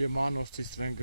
Siemano, z tej strony.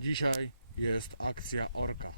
Dzisiaj jest akcja Orka.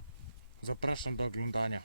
Zapraszam do oglądania.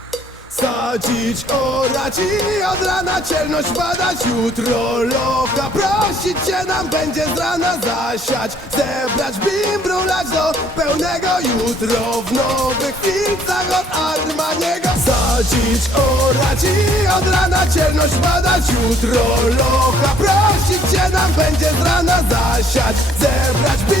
Sadzić, orać i od rana cielność badać Jutro locha prosić się nam będzie z rana zasiać. Zebrać bimbrulać do pełnego Jutro. W nowych filcach od Armaniego Sadzić, orać i od rana cielność badać Jutro locha prosić się nam będzie z rana zasiać. Zebrać bimbrulać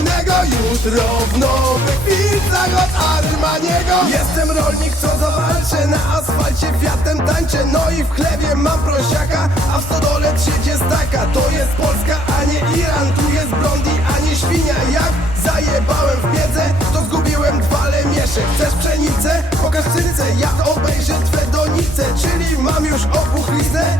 Jutro w nowych filcach od Armaniego. Jestem rolnik, co zawalczę na asfalcie Fiatem tańczę, no i w chlebie mam prosiaka A w stodole trzydziestaka To jest Polska, a nie Iran Tu jest blondi, a nie świnia. Jak zajebałem w biedze, to zgubiłem dwa lemiesze. Chcesz pszenicę? Pokaż cyrce Ja obejrzę twe donice. Czyli mam już opuchliznę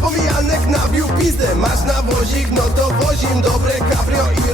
Pomijanek nabił pizdę. Masz nawozik, no to wozim Dobre cabrio i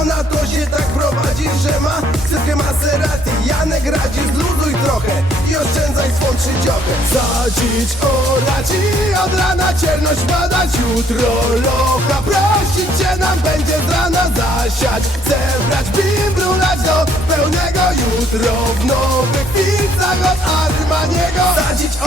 Ona to się tak prowadzi, że ma Ksywkę Maserati. Janek radzi, zluzuj trochę I oszczędzaj swą trzydziochę. Sadzić, orać i od rana cielność badać. Jutro locha prosić się nam będzie z rana zasiać. Zebrać bimbrulać do pełnego Jutro w nowych filcach od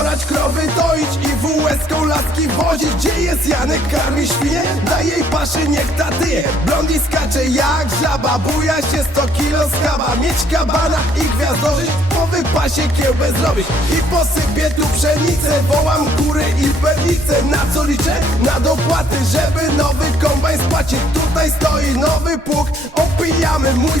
Orać, krowy doić i WS-ką laski wozić. Gdzie jest Janek, karmi świnie? Daj jej paszy, niech tatyje Blondi skacze jak żaba, buja się 100 kilo skaba Mieć kabana i gwiazdożyć, po wypasie kiełbę zrobić. I posypię tu pszenicę, wołam góry i perlicę Na co liczę? Na dopłaty, żeby nowy kombajn spłacić. Tutaj stoi nowy pług, opijamy mój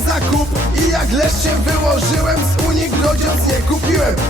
zakup. I jak lesz się wyłożyłem, z Unii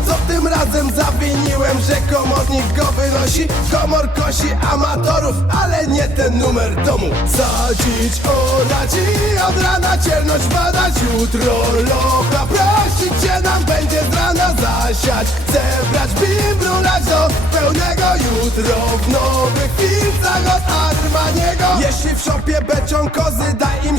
Co tym razem zawiniłem, że komornik go wynosi. Komor kosi amatorów, ale nie ten numer. Domu Sadzić, orać i od rana cielność badać Jutro locha prosić się nam będzie z rana zasiać. Zebrać bimbrulać do pełnego Jutro w nowych filcach od Armaniego. Jeśli w szopie beczą kozy, daj im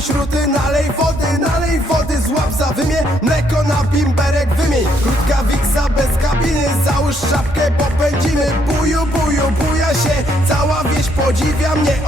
śruty Nalej wody, nalej wody, złap za wymie Mleko na bimberek wymień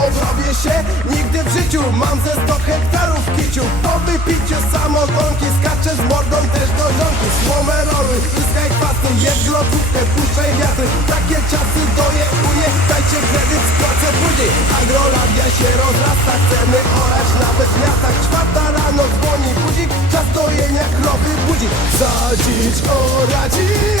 Obrobię się, nigdy w życiu mam ze 100 hektarów kiciu. Po wypiciu samogonki, skaczę z mordą też do żonki. Słomę roluj, zyskaj kwasy, jedz glotówkę, puszczaj wiatry. Takie czasy doje uję, dajcie kredyt, spłacę później Agrolandia się rozrasta, chcemy orać nawet w miastach Czwarta rano dzwoni budzik, czas dojenia krowy budzi. Sadzić, orać i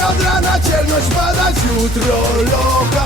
od rana cielność badać Jutro locha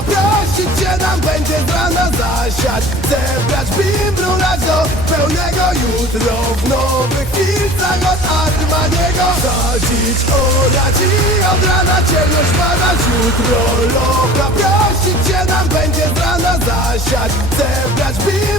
prosić się nam będzie z rana zasiać. Zebrać bimbrulać do pełnego Jutro w nowych filcach od Armaniego. Sadzić, orać i od rana cielność badać Jutro. Locha prosić się nam będzie z rana zasiać. Zebrać bimbrulać